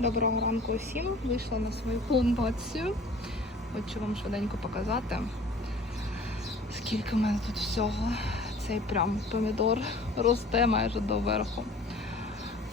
Доброго ранку усім. Вийшла на свою плантацію. Хочу вам швиденько показати, скільки в мене тут всього. Цей прям помідор росте майже до верху.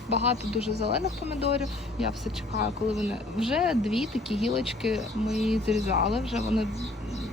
Багато дуже зелених помідорів. Я все чекаю, коли вони. Вже дві такі гілочки ми зрізали, вже вони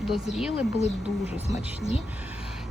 дозріли, були дуже смачні.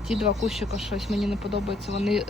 Ті два кущика щось мені не подобається. Вони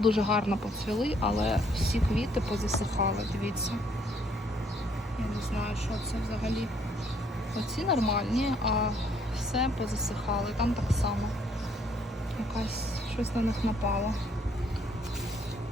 дуже гарно поцвіли, але всі квіти позасихали. Дивіться. Я не знаю, що це взагалі. Оці нормальні, а все позасихали. Там так само. Якась щось на них напало.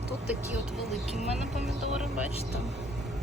Тут такі от великі в мене помідори, бачите?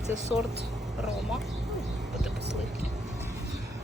Це сорт Рома. Буде посливки.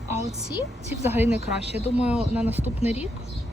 А оці, ці взагалі не краще. Я думаю, на наступний рік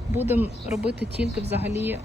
будемо робити тільки взагалі,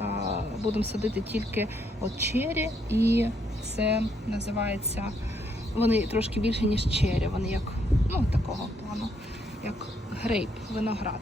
будемо садити тільки от чері, і це називається. Вони трошки більше, ніж чері. Вони як ну, такого плану, як грейп, виноград.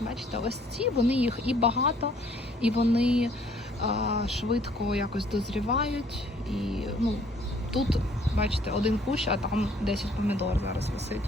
Бачите, ось ці вони їх і багато, і вони а, швидко якось дозрівають. І ну, тут, бачите, один кущ, а там 10 помідор зараз висить.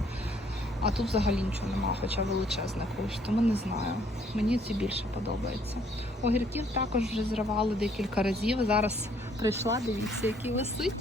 А тут взагалі нічого немає, хоча величезний кущ, тому не знаю. Мені ці більше подобається. Огірків також вже зривали декілька разів. Зараз прийшла, дивіться, який висить.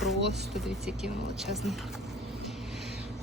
Просто дивіться, який він величезний.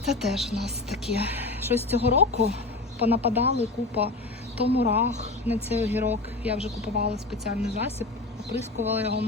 Це теж у нас таке. Щось цього року понападали купа то мурах на цей огірок. Я вже купувала спеціальний засіб, оприскувала його.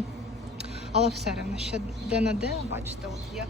Але все рівно ще де-не-де, бачите, от є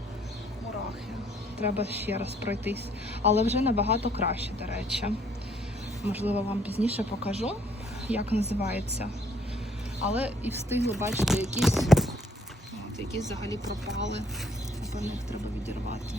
мурахи. Треба ще раз пройтись. Але вже набагато краще, до речі. Можливо, вам пізніше покажу, як називається. Але і встигли бачити якісь, якісь взагалі пропали. Напевно, їх треба відірвати.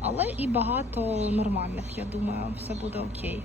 Але і багато нормальних, я думаю, все буде окей.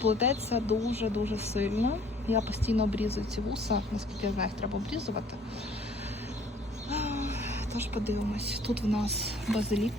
Плететься дуже-дуже сильно. Я постійно обрізую ці вуса, наскільки я знаю, їх треба обрізувати. Тож подивимось. Тут в нас базилік.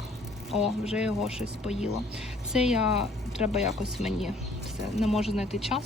О, вже його щось поїло. Це я треба якось мені все. Не можу знайти час.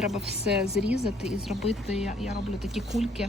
Треба все зрізати і зробити. Я, роблю такі кульки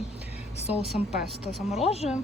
з соусом песто. Заморожую.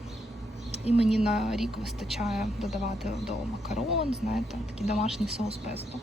І мені на рік вистачає додавати до макарон, знаєте, такий домашній соус песто.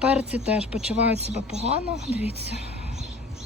Перці теж почувають себе погано. Дивіться,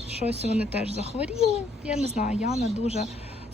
щось вони теж захворіли. Я не знаю, я не дуже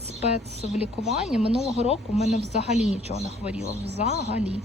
спец в лікуванні. Минулого року в мене взагалі нічого не хворіло. Взагалі.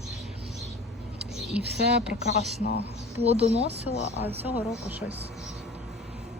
І все прекрасно плодоносило, а цього року щось,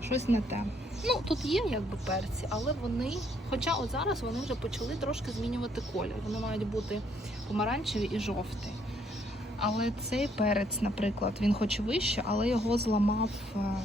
щось не те. Ну, тут є якби перці, але вони, хоча от зараз вони вже почали трошки змінювати колір. Вони мають бути помаранчеві і жовті. Але цей перець, наприклад, він хоч вище, але його зламав е,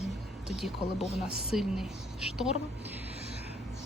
тоді, коли був у нас сильний шторм.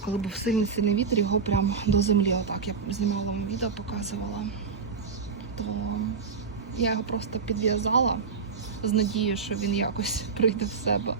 Коли був сильний сильний вітер, його прям до землі. Отак я знімала вам відео, показувала. То я його просто підв'язала з надією, що він якось прийде в себе.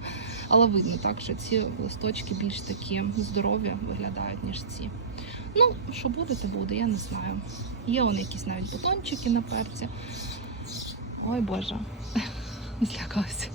Але видно так, що ці листочки більш такі здорові виглядають, ніж ці. Ну, що буде, то буде, я не знаю. Є вони якісь навіть бутончики на перці. Ой Боже, злякалася.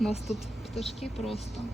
У нас тут пташки просто.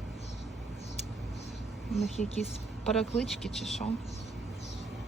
У них якісь переклички чи що.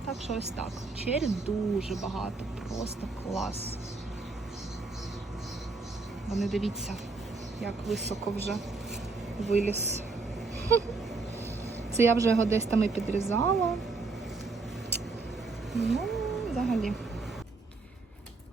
Так що ось так. Чері дуже багато, просто клас. Вони дивіться, як високо вже виліз. Це я вже його десь там і підрізала. Ну, взагалі.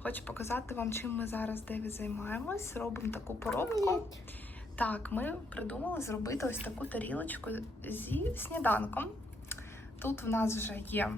Хочу показати вам, чим ми зараз Деві займаємось. Робимо таку поробку. Так, ми придумали зробити ось таку тарілочку зі сніданком. Тут в нас вже є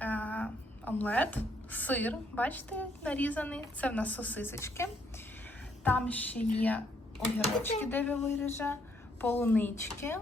е, омлет, сир, бачите, нарізаний. Це в нас сосисочки. Там ще є огірочки, Деві виріже, полунички.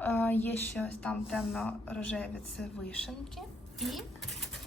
Е, є ще ось там темно-рожеві, це вишенки. І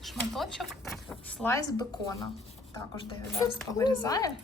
шматочок слайс бекона. Також Деві зараз повирізає.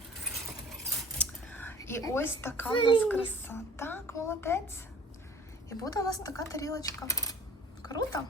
І ось така у нас краса. Так, молодець. І буде у нас така тарілочка. Круто.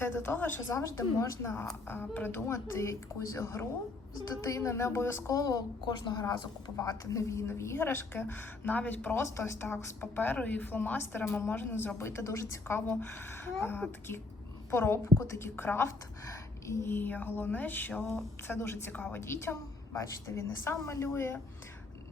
Це до того, що завжди можна придумати якусь гру з дитиною. Не обов'язково кожного разу купувати нові нові іграшки. Навіть просто ось так з паперу і фломастерами можна зробити дуже цікаву такі поробку, такий крафт. І головне, що це дуже цікаво дітям. Бачите, він і сам малює.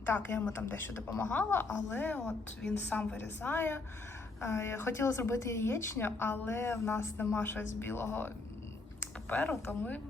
Так, я йому там дещо допомагала, але от він сам вирізає. Е, Я хотіла зробити яєчню, але в нас нема щось білого паперу, то ми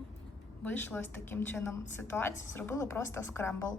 вийшли ось таким чином з ситуації, зробили просто скрембл.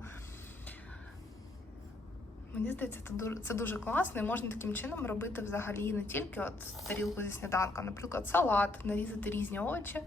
Мені здається, це дуже, це дуже класно, і можна таким чином робити взагалі не тільки от тарілку зі сніданком, наприклад, салат, нарізати різні овочі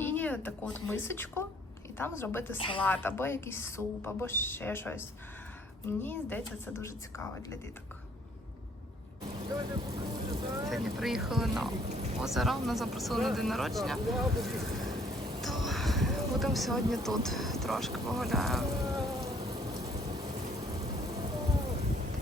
і таку от мисочку, і там зробити салат, або якийсь суп, або ще щось. Мені здається, це дуже цікаво для діток. Сьогодні приїхали на озеро, нас запросили на день народження. То будемо сьогодні тут трошки погуляємо.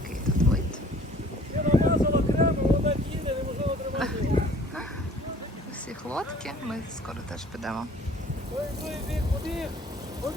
Такий тут вид. Всіх лодки. Ми скоро теж підемо. Тут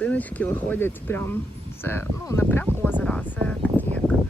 будиночки виходять прям. Це ну не прям озеро, а це такі як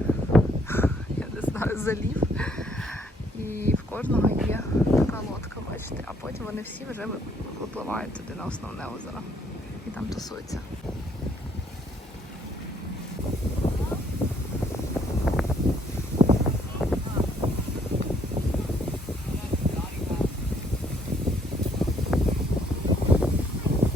я не знаю, залів. І в кожного є така лодка, бачите, а потім вони всі вже випливають туди на основне озеро і там тусуються.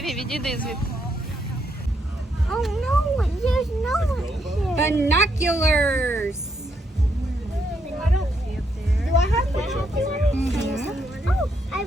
Деві, відійди звідти. Oh no, there's no one here. Binoculars. Do I have binoculars? Oh, I,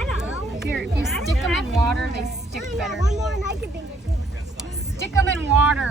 I don't know. Here, if you stick them in water, they stick Oh, yeah, better. one more and I can think of Stick them in water.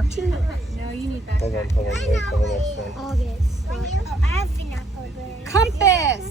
No, you need that. Hold on, hold on, wait for the next one. August. Oh, I have binoculars. Compass.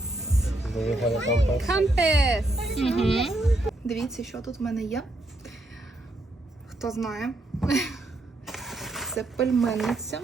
Do you have a compass? Compass. Дивіться, що тут в мене є. Хто знає. Це пельменниця.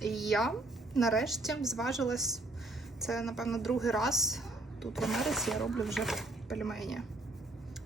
І я нарешті зважилась. Це, напевно, другий раз тут в Америці я роблю вже пельмені.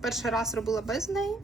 Перший раз робила без неї,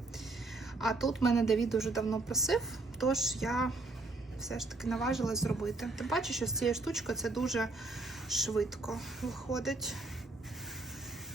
а тут мене Давід дуже давно просив, тож я все ж таки наважилась зробити. Тим паче, що з цією штучкою це дуже швидко виходить.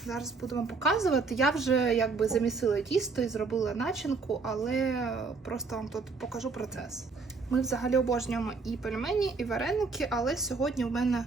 Зараз буду вам показувати. Я вже якби замісила тісто і зробила начинку, але просто вам тут покажу процес. Ми взагалі обожнюємо і пельмені, і вареники, але сьогодні в мене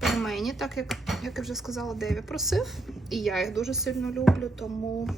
пельмені, так як, як я вже сказала, Деві просив. І я їх дуже сильно люблю, тому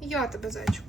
я тебе зайчик.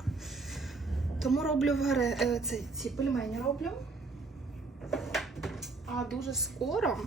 Тому роблю варе... е, ці, ці пельмені роблю. А дуже скоро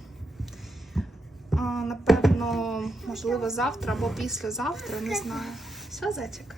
а, напевно, можливо, завтра або післязавтра, не знаю. Все, зайчик?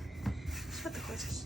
Що ти хочеш?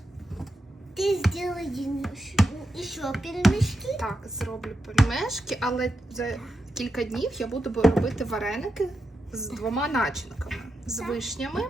Ты сделаешь еще пельмешки? Так, зроблю пельмешки, але за кілька днів я буду робити вареники з двома начинками: з вишнями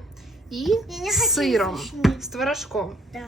і Я не хочу сиром, вишні. з творожком. Да.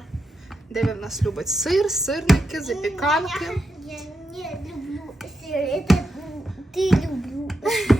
Де в нас любить сир, сирники, запіканки. Я, я не люблю сыр. Это м, ты люблю сыр. Добре,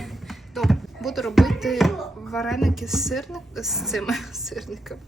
буду робити вареники з сирник з цими сирниками.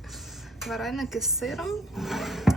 Вареники з сиром,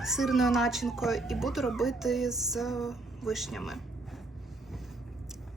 сирною начинкою, і буду робити з вишнями.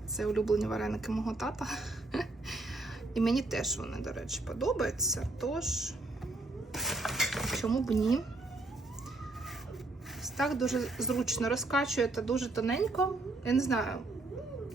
Це улюблені вареники мого тата. І мені теж вони, до речі, подобаються. Тож, чому б ні? Так дуже зручно розкачуєте дуже тоненько. Я не знаю,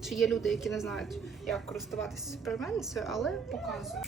чи є люди, які не знають, як користуватися пельменницею, але показую.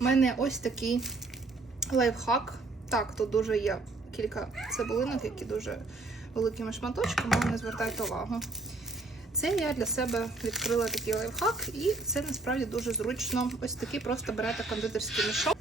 У мене ось такий лайфхак. Так, тут дуже є кілька цибулинок, які дуже великими шматочками, не звертайте увагу. Це я для себе відкрила такий лайфхак, і це насправді дуже зручно. Ось такий просто берете кондитерський мішок,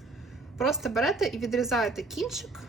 просто берете і відрізаєте кінчик.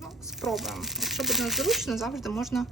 Ну, спробуємо. Якщо буде незручно, завжди можна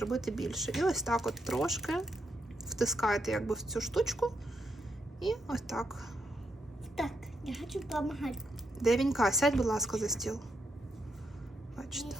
зробити більше. І ось так от трошки втискаєте якби в цю штучку. І ось так. Так, я хочу помогать. Девінька, сядь, будь ласка, за стіл. Бачите.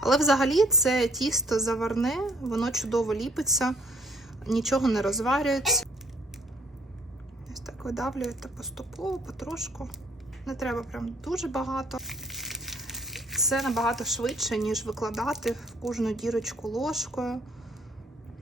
Але взагалі це тісто заварне, воно чудово ліпиться, нічого не розварюється. Ось так видавлюєте поступово, потрошку. Не треба прям дуже багато. Це набагато швидше, ніж викладати в кожну дірочку ложкою.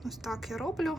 Ось так я роблю.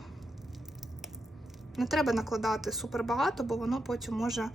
Не треба накладати супер багато, бо воно потім може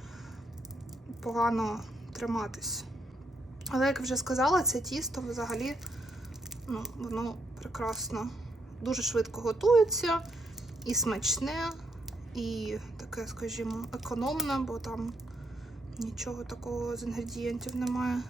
погано триматись. Але, як вже сказала, це тісто взагалі ну, воно прекрасно, дуже швидко готується, і смачне, і таке, скажімо, економне, бо там нічого такого з інгредієнтів немає.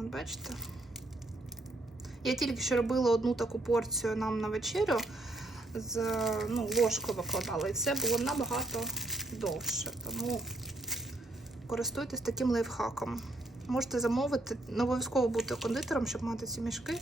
От бачите? Я тільки що робила одну таку порцію нам на вечерю з ну, ложкою викладала, і це було набагато довше. Тому користуйтесь таким лайфхаком. Можете замовити, не обов'язково бути кондитером, щоб мати ці мішки.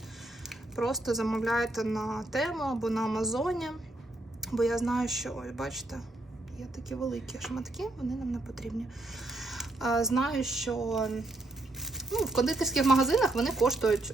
Просто замовляєте на тему або на Амазоні. Бо я знаю, що, ось бачите, є такі великі шматки, вони нам не потрібні. Знаю, що ну, в кондитерських магазинах вони коштують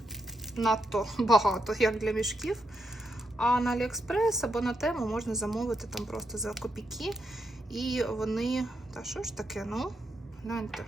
надто багато, як для мішків. А на Аліекспрес або на тему можна замовити там просто за копійки. І вони. Та що ж таке? Ну, гляньте.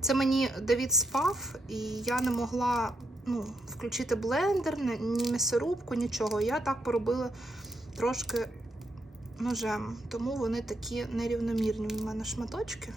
Це мені Давід спав, і я не могла ну, включити блендер, ні м'ясорубку, нічого. Я так поробила трошки ножем. Тому вони такі нерівномірні у мене шматочки.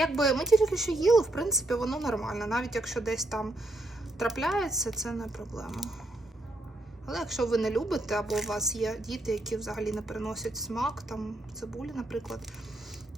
Якби ми тільки що їли, в принципі, воно нормально. Навіть якщо десь там трапляється, це не проблема. Але якщо ви не любите, або у вас є діти, які взагалі не переносять смак, там цибулі, наприклад,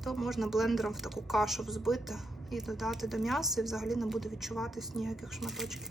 то можна блендером в таку кашу взбити і додати до м'яса, і взагалі не буде відчуватись ніяких шматочків.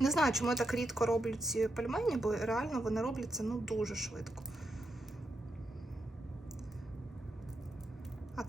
Не знаю, чому я так рідко роблю ці пельмені, бо реально вони робляться ну, дуже швидко.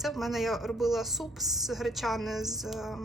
Це в мене я робила суп з гречани з, е,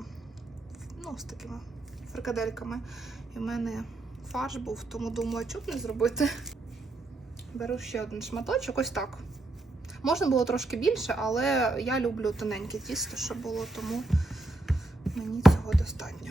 ну, з такими фрикадельками. І в мене фарш був, тому думала, чоб не зробити. Беру ще один шматочок, ось так. Можна було трошки більше, але я люблю тоненьке тісто, щоб було, тому мені цього достатньо.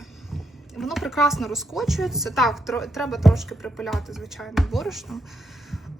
Воно прекрасно розкочується. Так, тро- треба трошки припиляти, звичайно, борошном,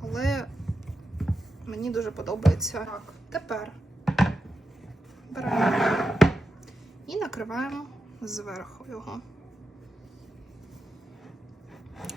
але мені дуже подобається. Так, тепер беремо і накриваємо зверху його.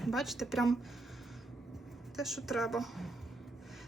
Бачите, прям те, що треба.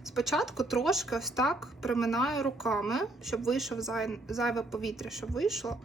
Спочатку трошки ось так приминаю руками, щоб вийшов зай- зайве повітря, щоб вийшло.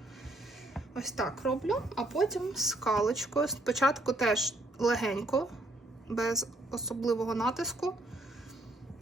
Ось так роблю, а потім скалочкою. Спочатку теж легенько, без особливого натиску,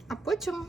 а потім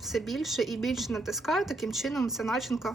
все більше і більше натискаю. Таким чином ця начинка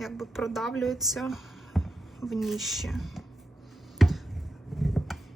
якби продавлюється в ніші.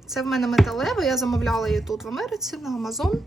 Це в мене металева, я замовляла її тут в Америці на Amazon.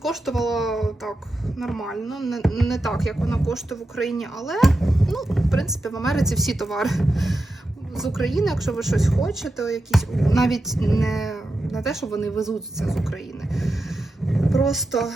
Коштувало так нормально, не, не так, як вона коштує в Україні, але, ну, в принципі, в Америці всі товари з України, якщо ви щось хочете, якісь навіть не, не те, що вони везуться з України. Просто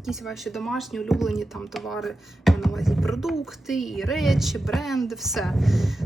якісь ваші домашні улюблені там товари, на увазі продукти, і речі, бренди, все.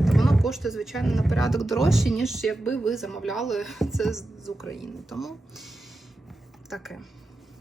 То воно коштує, звичайно, на порядок дорожче, ніж якби ви замовляли це з, з України. Тому таке.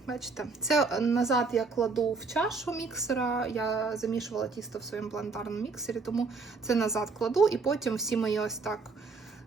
Бачите, це назад я кладу в чашу міксера. Я замішувала тісто в своєму планетарному міксері, тому це назад кладу, і потім всі мої ось так.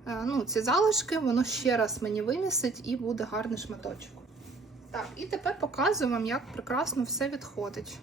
е, Ну, ці залишки, воно ще раз мені вимісить і буде гарний шматочок. Так, і тепер показую вам, як прекрасно все відходить.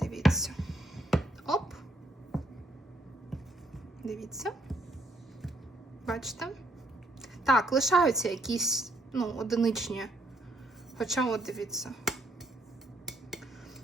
Дивіться. Оп. Дивіться. Бачите? Так, лишаються якісь ну, одиничні. Хоча, от дивіться.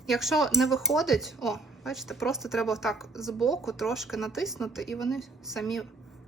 Якщо не виходить, о, бачите, просто треба так збоку трошки натиснути, і вони самі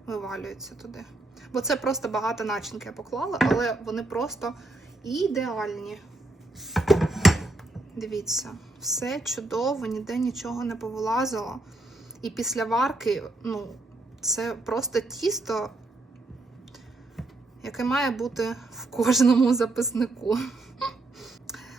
вивалюються туди. Бо це просто багато начинки я поклала, але вони просто ідеальні. Дивіться, все чудово, ніде нічого не повилазило. І після варки, ну, це просто тісто, яке має бути в кожному записнику.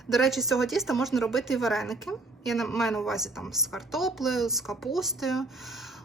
До речі, з цього тіста можна робити і вареники. Я маю на увазі там з картоплею, з капустою.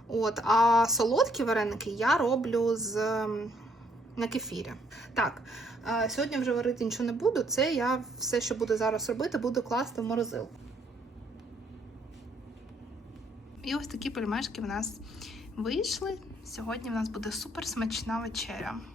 От, а солодкі вареники я роблю з на кефірі. Так, е, сьогодні вже варити нічого не буду. Це я все, що буду зараз робити, буду класти в морозилку. І ось такі пельмешки в нас вийшли. Сьогодні в нас буде супер смачна вечеря.